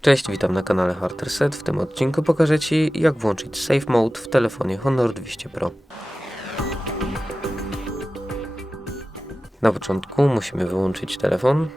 Cześć, witam na kanale Hard Reset. W tym odcinku pokażę Ci, jak włączyć Safe Mode w telefonie Honor 200 Pro. Na początku musimy wyłączyć telefon.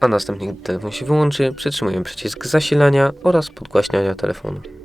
A następnie, gdy telefon się wyłączy, przytrzymujemy przycisk zasilania oraz podgłaśniania telefonu.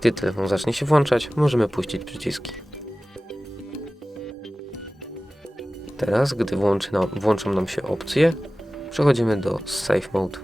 Gdy telefon zacznie się włączać, możemy puścić przyciski. Teraz, gdy włączy nam, włączą nam się opcje, przechodzimy do Safe Mode.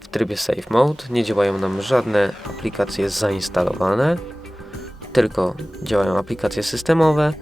W trybie Safe Mode nie działają nam żadne aplikacje zainstalowane, tylko działają aplikacje systemowe,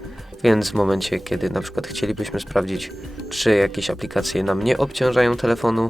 więc w momencie, kiedy na przykład chcielibyśmy sprawdzić, czy jakieś aplikacje nam nie obciążają telefonu,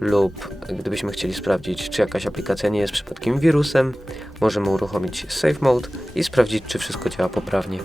lub gdybyśmy chcieli sprawdzić, czy jakaś aplikacja nie jest przypadkiem wirusem, możemy uruchomić Safe Mode i sprawdzić, czy wszystko działa poprawnie.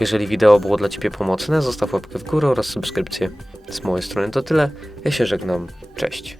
Jeżeli wideo było dla Ciebie pomocne, zostaw łapkę w górę oraz subskrypcję. Z mojej strony to tyle, ja się żegnam, cześć.